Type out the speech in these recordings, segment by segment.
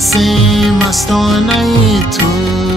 से मस्तो नहीं तू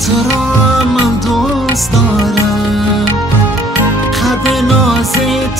تو را من دوست دارم. خب ناز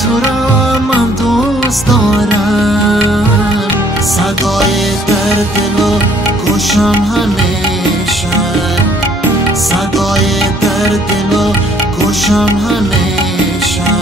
تو را من دوست دارم. صدای در دل و گوشم همیشه صدای در دل و گوشم همیشه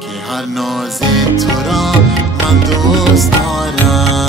که هر ناز تو را من دوست دارم.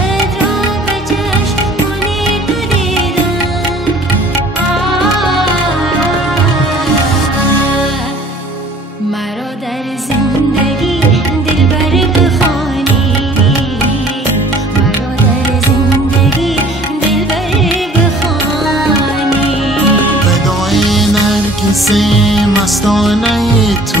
مستانه تو.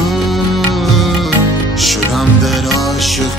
شدم در عاشقی